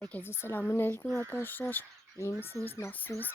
Herkese selamünaleyküm arkadaşlar. İyi misiniz? Nasılsınız?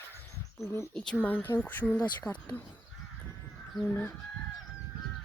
Bugün iki manken kuşumu da çıkarttım. Yine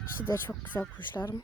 ikisi de çok güzel kuşlarım.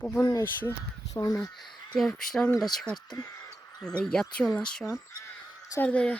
Bu bunun eşi. Sonra diğer kuşlarımı da çıkarttım. Böyle yatıyorlar şu an. İçeride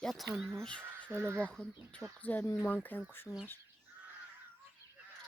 yatanlar. Şöyle bakın. Çok güzel bir manken kuşum var.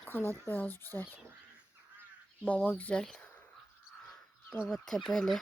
Kanat beyaz güzel. Baba güzel. Baba tepeli.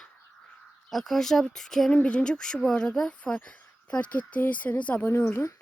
Arkadaşlar bu Türkiye'nin birinci kuşu bu arada. Fa- fark ettiyseniz abone olun.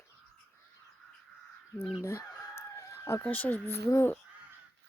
Arkadaşlar biz bunu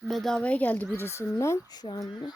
bedavaya geldi birisinden şu anda.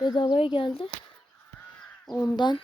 Bedavaya geldi. Ondan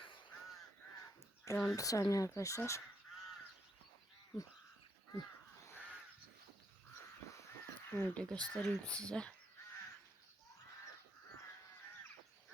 bir saniye arkadaşlar. Hı, hı. Öyle göstereyim size.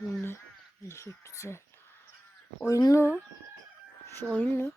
Yine çok güzel. Oyunlu. Şu oyunlu.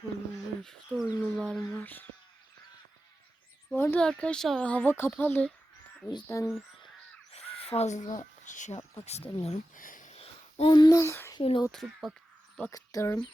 Hmm, Şurada oyunlularım var. Bu arada arkadaşlar hava kapalı. O yüzden fazla şey yapmak istemiyorum. Ondan şöyle oturup bak baktırırım.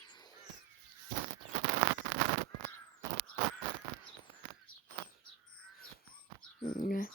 Öyle.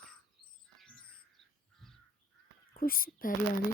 Kuş süper yani.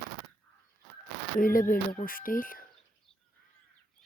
Öyle böyle kuş değil.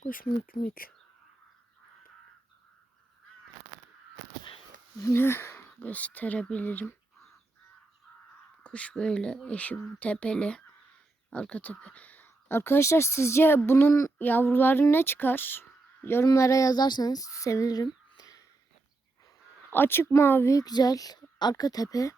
Kuş mük mük. Ne gösterebilirim. Kuş böyle eşi tepeli. Arka tepe. Arkadaşlar sizce bunun yavruları ne çıkar? Yorumlara yazarsanız sevinirim. Açık mavi güzel. Arka tepe.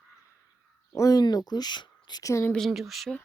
Oyunlu kuş. Türkiye'nin birinci kuşu.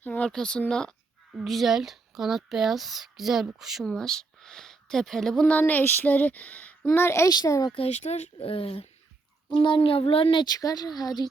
Sonra arkasında güzel kanat beyaz güzel bir kuşum var. Tepeli. Bunların eşleri bunlar eşler arkadaşlar. Ee, bunların yavruları ne çıkar? Hadi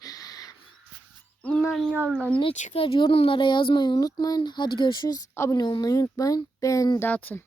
bunların yavruları ne çıkar? Yorumlara yazmayı unutmayın. Hadi görüşürüz. Abone olmayı unutmayın. Beğeni de atın.